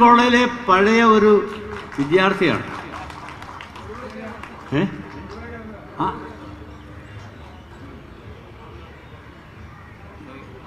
കോളേജിലെ പഴയ ഒരു വിദ്യാർത്ഥിയാണ്.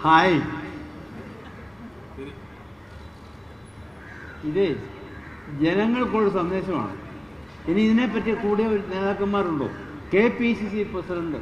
ഹായ്. ഇതേ ജനങ്ങൾക്കുള്ള സന്ദേശമാണ്. ഇനി ഇതിനെപ്പറ്റി കൂടിയ നേതാക്കന്മാരുണ്ടോ? K P C C president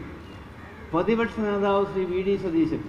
പ്രതിപക്ഷ നേതാവ് ശ്രീ വി ഡി സതീശൻ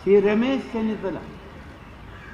ശ്രീ രമേശ് ചെന്നിത്തല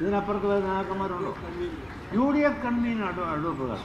ഇതിനപ്പുറത്ത് വരുന്ന നേതാക്കന്മാരുണ്ടോ യു ഡി എഫ് കൺവീനർ അടൂ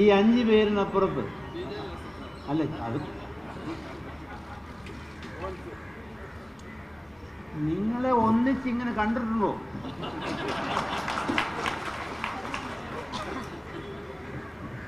ഈ അഞ്ച് പേരിനപ്പുറത്ത്. അല്ല അത് നിങ്ങളെ ഒന്നിച്ചിങ്ങനെ കണ്ടിട്ടുണ്ടോ?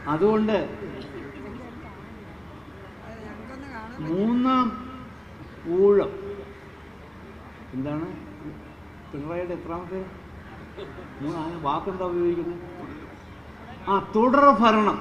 അതുകൊണ്ട് മൂന്നാം ഊഴം. എന്താണ്? പിണറായിയുടെ എത്രാമത്തെ വാക്കെന്താ ഉപയോഗിക്കുന്നത്? ആ തുടർ ഭരണം.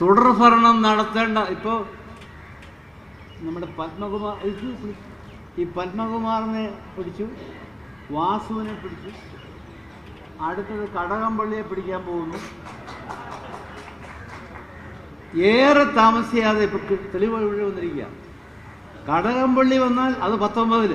തുടർ ഭരണം നടത്തേണ്ട ഇപ്പോൾ നമ്മുടെ പത്മകുമാർ ഈ പത്മകുമാറിനെ പിടിച്ചു വാസുവിനെ പിടിച്ചു അടുത്തത് കടകംപള്ളിയെ പിടിക്കാൻ പോകുന്നു. ഏറെ താമസിയാതെ ഇപ്പൊ തെളിവ് വന്നിരിക്കുക കടകംപള്ളി വന്നാൽ അത് പത്തൊമ്പതിൽ.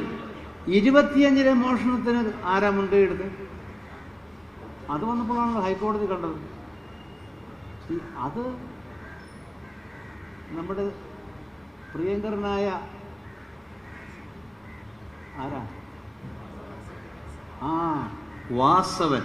ഇരുപത്തിയഞ്ചിലെ മോഷണത്തിന് ആരാ മുൻകൈ എടുത്ത് അത് വന്നപ്പോഴാണ് ഹൈക്കോടതി കണ്ടത്. അത് നമ്മുടെ പ്രിയങ്കരനായ ആരാ? ആ വാസവൻ.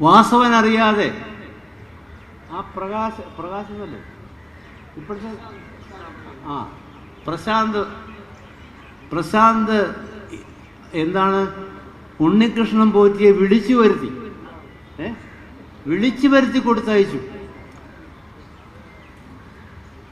വാസവൻ അറിയാതെ ആ പ്രകാശ പ്രകാശനല്ലേ ഇപ്പോഴത്തെ ആ പ്രശാന്ത് പ്രശാന്ത് എന്താണ്? ഉണ്ണികൃഷ്ണൻ പോറ്റിയെ വിളിച്ചു വരുത്തി. ഏ? വിളിച്ചു വരുത്തി കൊടുത്തയച്ചു.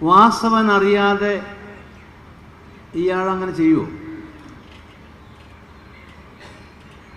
വാസവൻ അറിയാതെ ഇയാൾ അങ്ങനെ ചെയ്യുമോ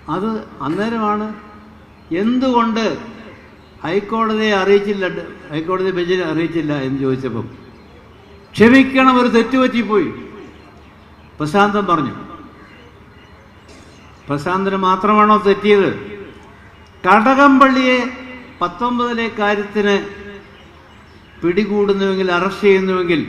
അത് അന്നേരമാണ് എന്തുകൊണ്ട് ഹൈക്കോടതിയെ അറിയിച്ചില്ല ഹൈക്കോടതി ബെഞ്ചിനെ അറിയിച്ചില്ല എന്ന് ചോദിച്ചപ്പം? ക്ഷമിക്കണം ഒരു തെറ്റുപറ്റിപ്പോയി പ്രശാന്തൻ പറഞ്ഞു. പ്രശാന്തന് മാത്രമാണോ തെറ്റിയത്? കടകംപള്ളിയെ പത്തൊമ്പതിലെ കാര്യത്തിന് പിടികൂടുന്നുവെങ്കിൽ അറസ്റ്റ് ചെയ്യുന്നുവെങ്കിൽ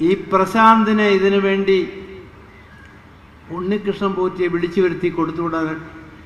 ഈ പ്രശാന്തിനെ ഇതിനു വേണ്ടി ഉണ്ണികൃഷ്ണൻ പോറ്റിയെ വിളിച്ചു വരുത്തി കൊടുത്തുവിടാൻ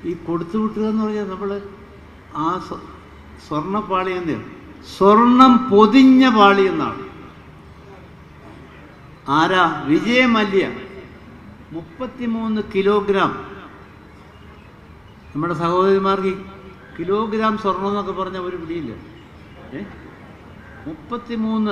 ഈ കൊടുത്തുവിട്ടുക എന്ന് പറഞ്ഞാൽ നമ്മൾ ആ സ്വ- സ്വർണപ്പാളി എന്ന് സ്വർണം പൊതിഞ്ഞ പാളി എന്നാണ്. ആരാ? വിജയ മല്യ. മുപ്പത്തിമൂന്ന് കിലോഗ്രാം. നമ്മുടെ സഹോദരിമാർക്ക് കിലോഗ്രാം സ്വർണം എന്നൊക്കെ പറഞ്ഞ ഒരു പിടിയില്ല? ഏ? മുപ്പത്തിമൂന്ന്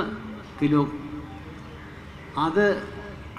കിലോ. അത്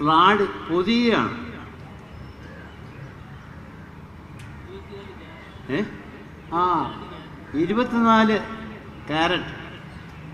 ക്ലാഡ് പൊതിയാണ് ഏ? ആ ഇരുപത്തിനാല് കാരറ്റ്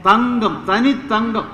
തങ്കം തനി തങ്കം.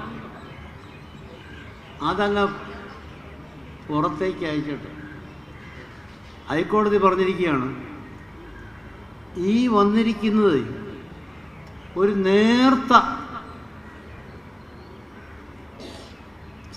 അതങ്ങ് പുറത്തേക്ക് അയച്ചിട്ട് ഹൈക്കോടതി പറഞ്ഞിരിക്കുകയാണ് ഈ വന്നിരിക്കുന്നത് ഒരു നേർത്ത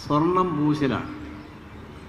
സ്വർണം പൂശലാണ്.